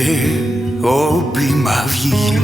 Ти обіймав її,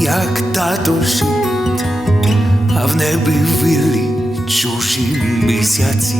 як жить, а в небі вилі чужі місяці.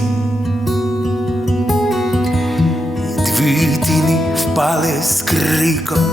Дві тіні впали з криком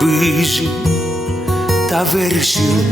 біжі, та вирішили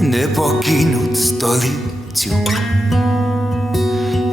не покинуть столицю.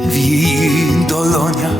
В її долонях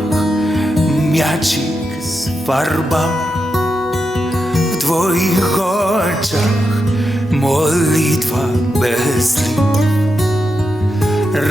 м'ячик з фарбами, твоїх очах молитва без слів.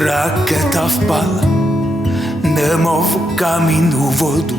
Ракета впала, немов камінь у воду,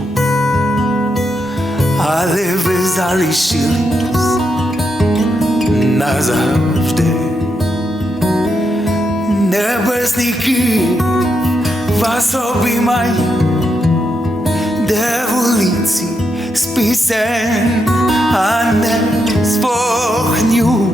але ви залишились назавжди. Небесники вас обіймає, де вулиці з пісень, а не з вогню.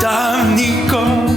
Там нікого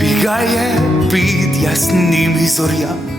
бігає під ясними зорями,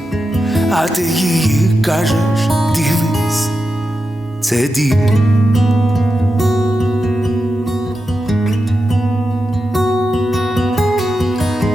а ти їй кажеш, дивись, це дім.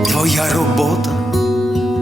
Твоя робота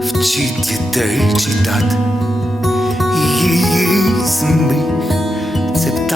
вчить дітей читати,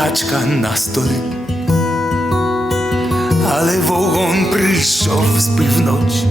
це птачка на столі, але вогонь прийшов з півночі,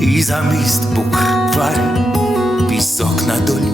і замість букварі пісок на долі.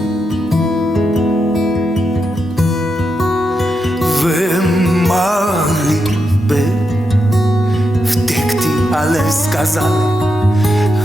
Ви мали би втекти, але сказали,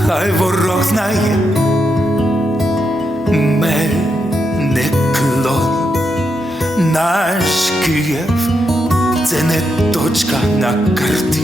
хай ворог знає мене. Наш Київ. Це не точка на карті,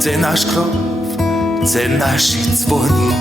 це наш кров, це наші дзвони.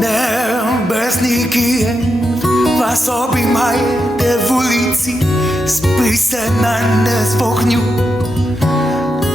Небесний Київ вас обіймає, де вулиці списана не з вогню,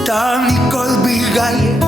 там ніколи бігає.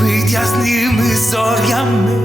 Під ясними зорями,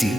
дім,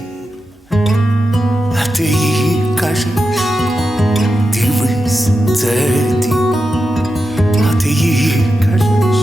а ти її кажеш, дивись, це ти, а ти її кажеш,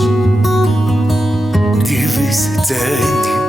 дивись, це дім.